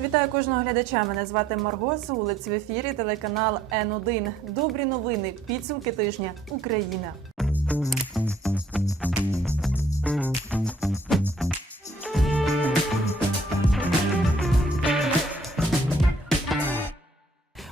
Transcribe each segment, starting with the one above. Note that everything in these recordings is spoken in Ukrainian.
Вітаю кожного глядача. Мене звати Марго Сулиць. В ефірі телеканал Н1. Добрі новини. Підсумки тижня. Україна.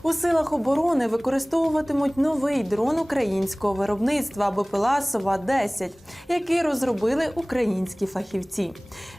У силах оборони використовуватимуть новий дрон українського виробництва БПЛА Сова 10 який розробили українські фахівці.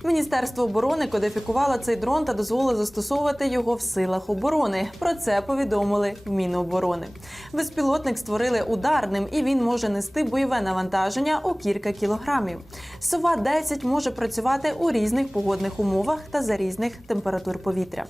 Міністерство оборони кодифікувало цей дрон та дозволило застосовувати його в силах оборони. Про це повідомили в Міноборони. Безпілотник створили ударним, і він може нести бойове навантаження у кілька кілограмів. Сова 10 може працювати у різних погодних умовах та за різних температур повітря.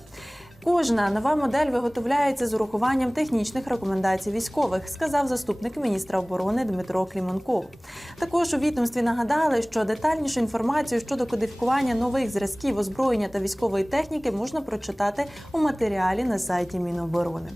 Кожна нова модель виготовляється з урахуванням технічних рекомендацій військових, сказав заступник міністра оборони Дмитро Клімонков. Також у відомстві нагадали, що детальнішу інформацію щодо кодифікування нових зразків озброєння та військової техніки можна прочитати у матеріалі на сайті Міноборони.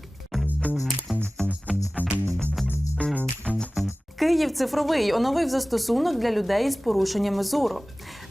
Київ цифровий оновив застосунок для людей з порушеннями зору.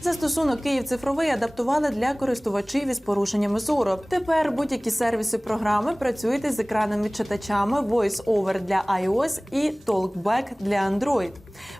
Застосунок Київ цифровий адаптували для користувачів із порушеннями зору. Тепер будь-які сервіси програми працюють із екранними читачами VoiceOver для iOS і TalkBack для Android.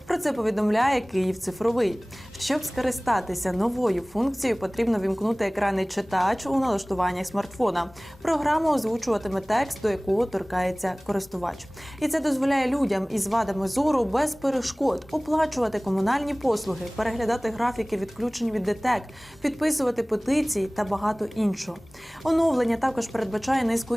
Про це повідомляє Київ цифровий. Щоб скористатися новою функцією, потрібно вімкнути екранний читач у налаштуваннях смартфона. Програма озвучуватиме текст, до якого торкається користувач. І це дозволяє людям із вадами зору без перешкод оплачувати комунальні послуги, переглядати графіки відключень від ДТЕК, підписувати петиції та багато іншого. Оновлення також передбачає низку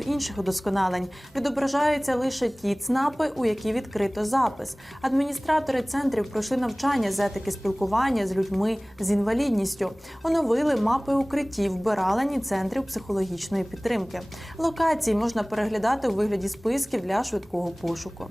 інших удосконалень. Відображаються лише ті ЦНАПи, у які відкрито запис. Адміністратори центрів пройшли навчання з етики спілкування з людьми з інвалідністю. Оновили мапи укриттів, вбиралені центрів психологічної підтримки. Локації можна переглядати у вигляді списків для швидкого пошуку.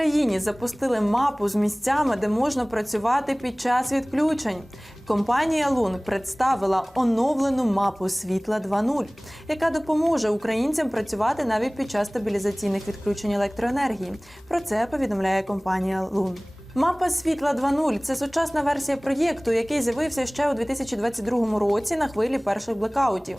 В Україні запустили мапу з місцями, де можна працювати під час відключень. Компанія Лун представила оновлену мапу світла 2.0, яка допоможе українцям працювати навіть під час стабілізаційних відключень електроенергії. Про це повідомляє компанія Лун. Мапа світла 2.0 – це сучасна версія проєкту, який з'явився ще у 2022 році на хвилі перших блекаутів.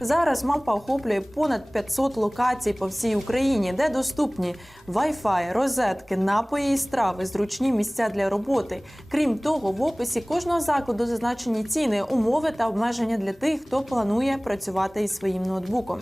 Зараз мапа охоплює понад 500 локацій по всій Україні, де доступні Wi-Fi, розетки, напої і страви, зручні місця для роботи. Крім того, в описі кожного закладу зазначені ціни, умови та обмеження для тих, хто планує працювати із своїм ноутбуком.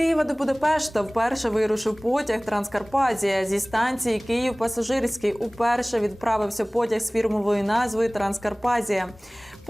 Києва до Будапешта вперше вирушив потяг Транскарпазія. Зі станції Київ Пасажирський уперше відправився потяг з фірмовою назвою Транскарпазія.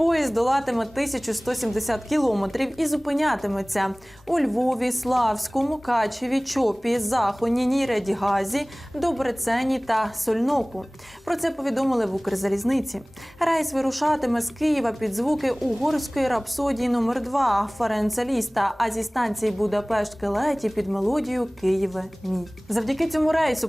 Поїзд долатиме 1170 кілометрів і зупинятиметься у Львові, Славську, Мукачеві, Чопі, Захоні, Нірядігазі, Добрецені та Сольноку. Про це повідомили в Укрзалізниці. Рейс вирушатиме з Києва під звуки угорської рапсодії номер 2 Ференца Ліста, а зі станції Будапешт Келеті під мелодію Києве мій. Завдяки цьому рейсу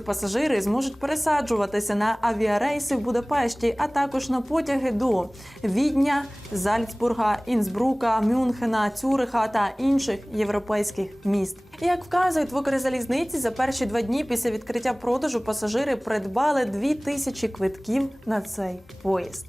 пасажири зможуть пересаджуватися на авіарейси в Будапешті, а також на потяги до Відня, Зальцбурга, Інсбрука, Мюнхена, Цюриха та інших європейських міст. Як вказують в Укрзалізниці, за перші два дні після відкриття продажу пасажири придбали дві тисячі квитків на цей поїзд.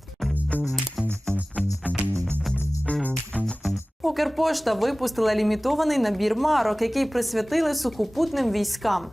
Укрпошта випустила лімітований набір марок, який присвятили сухопутним військам.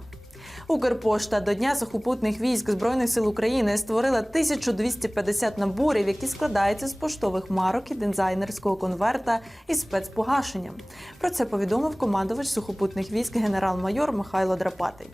Укрпошта до Дня сухопутних військ Збройних сил України створила 1250 наборів, які складаються з поштових марок і дизайнерського конверта із спецпогашенням. Про це повідомив командувач сухопутних військ генерал-майор Михайло Драпатий.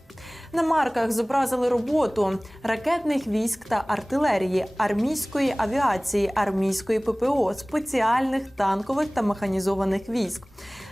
На марках зобразили роботу ракетних військ та артилерії, армійської авіації, армійської ППО, спеціальних танкових та механізованих військ.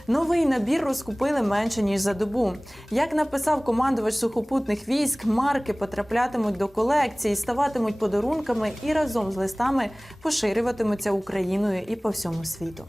Новий набір розкупили менше ніж за добу. Як написав командувач сухопутних військ, марки потраплятимуть до колекції, ставатимуть подарунками і разом з листами поширюватимуться Україною і по всьому світу.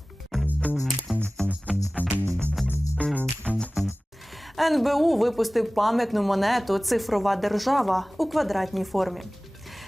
НБУ випустив пам'ятну монету Цифрова держава у квадратній формі.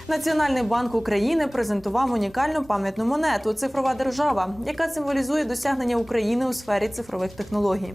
Національний банк України презентував унікальну пам'ятну монету Цифрова держава, яка символізує досягнення України у сфері цифрових технологій.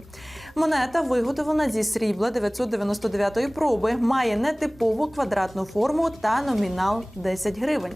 Монета виготовлена зі срібла 999-ї проби, має нетипову квадратну форму та номінал 10 гривень.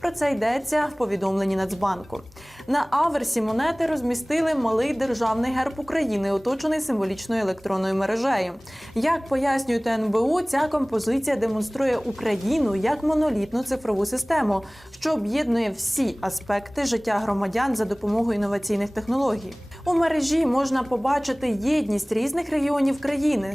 Про це йдеться в повідомленні Нацбанку. На аверсі монети розмістили малий державний герб України, оточений символічною електронною мережею. Як пояснюють НБУ, ця композиція демонструє Україну як монолітну цифрову систему, що об'єднує всі аспекти життя громадян за допомогою інноваційних технологій. У мережі можна побачити єдність різних регіонів країни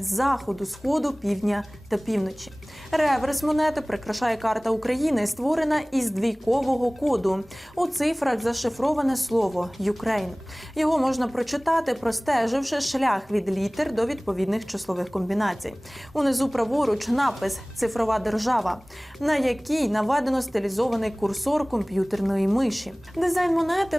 заходу, сходу, півдня та півночі. Реверс монети прикрашає карта України, створена із двійкового коду. У цифрах зашифроване слово Юкрейн. Його можна прочитати, простеживши шлях від літер до відповідних числових комбінацій. Унизу праворуч напис Цифрова держава, на якій наведено стилізований курсор комп'ютерної миші. Дизайн монети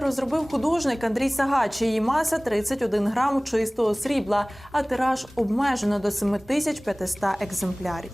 розробив художник Андрій Сагач. Її маса 31 грам чистого срібла, а тираж обмежено до 7500 екземплярів. Clary.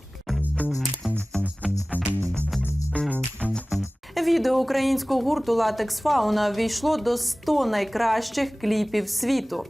Відео українського гурту Латекс Фауна війшло до 100 найкращих кліпів світу.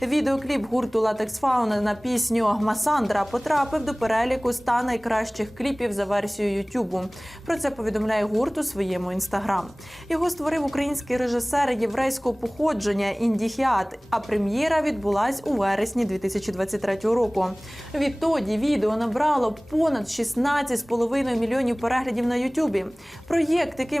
Відеокліп гурту Латекс Фауна на пісню Масандра потрапив до переліку 100 найкращих кліпів за версією Ютубу. Про це повідомляє гурт у своєму інстаграм. Його створив український режисер єврейського походження Індіхіат. А прем'єра відбулась у вересні 2023 року. Відтоді відео набрало понад 16,5 мільйонів переглядів на Ютубі. Проєкт, який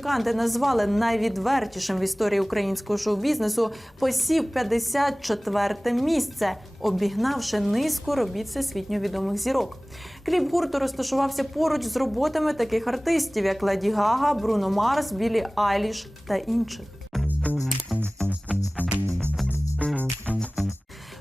музиканти назвали найвідвертішим в історії українського шоу-бізнесу, посів 54 місце, обігнавши низку робіт всесвітньо відомих зірок. Кліп гурту розташувався поруч з роботами таких артистів, як Леді Гага, Бруно Марс, Білі Айліш та інших.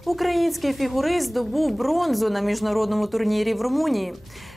Український фігурист здобув бронзу на міжнародному турнірі в Румунії.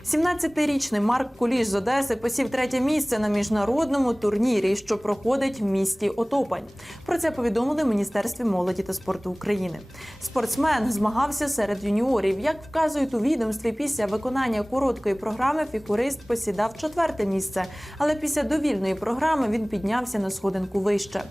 17-річний Марк Куліш з Одеси посів третє місце на міжнародному турнірі, що проходить в місті Отопань. Про це повідомили в Міністерстві молоді та спорту України. Спортсмен змагався серед юніорів. Як вказують у відомстві, після виконання короткої програми фігурист посідав четверте місце, але після довільної програми він піднявся на сходинку вище.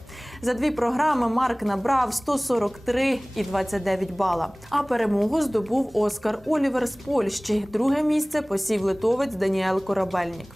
За дві програми Марк набрав 143 і 29 бала. А перемогу здобув Оскар Олівер з Польщі. Друге місце посів литовець Даніел Корабельнік.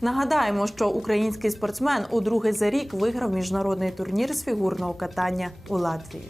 Нагадаємо, що український спортсмен у другий за рік виграв міжнародний турнір з фігурного катання у Латвії.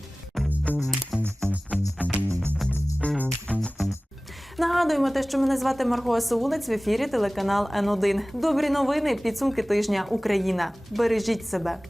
Нагадуємо те, що мене звати Марго Асаулець в ефірі телеканал Н1. Добрі новини, підсумки тижня Україна. Бережіть себе.